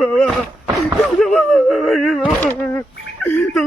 ど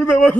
うだわ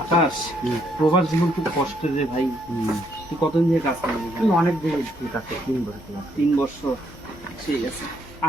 আকাশ প্রবাস জীবন খুব কষ্টের রে ভাই। তুই কতদিন দিয়ে কাজ করবি অনেক দিন কাছে তিন বছর তিন বছর। ঠিক আছে।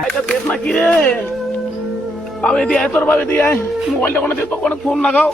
এটা দেখ না কি রে? বাবে দিয়ে আয় তোর বাবে দিয়ে আয়। মোবাইলটা কোনো দিয়ে তো কোনো ফোন লাগাও।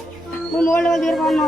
মোবাইল দিয়ে পানো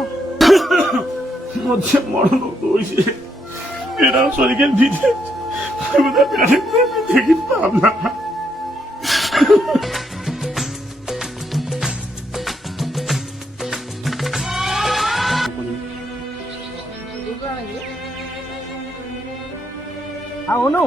মধ্যে মরণ হইছে এরা শরীরের দিতে দেখি পাব না। হ্যাঁ অনু।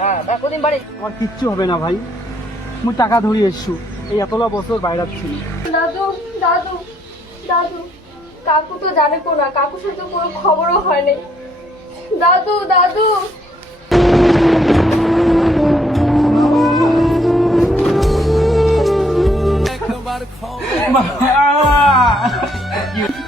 হ্যাঁ কদিন বাড়ি। আমার কিচ্ছু হবে না ভাই। মুই টাকা ধরি এসছু। এই এতলা বছর বাইরে ছিল দাদু দাদু দাদু কাকু তো জানে কো না কাকু সাথে কোনো খবরও হয়নি দাদু দাদু।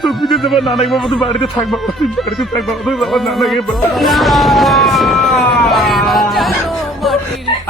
তো বিদেশ যাবার নানাকে বাবা তুই বাড়িতে থাক বাবা তুই বাড়িতে থাক বাবা তুই বাবা নানাকে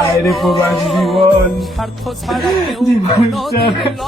আরে প্রবাস জীবন যে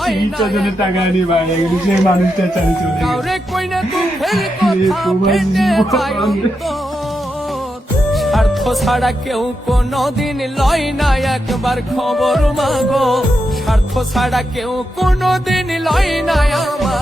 চিকিৎসার জন্য টাকা নিয়ে বাইরে গেল সেই মানুষটা চালি চলে প্রবাস জীবন। স্বার্থ ছাড়া কেউ কোনদিন লয় না একবার খবর মাগো। স্বার্থ ছাড়া কেউ কোনদিন লয় না আমার।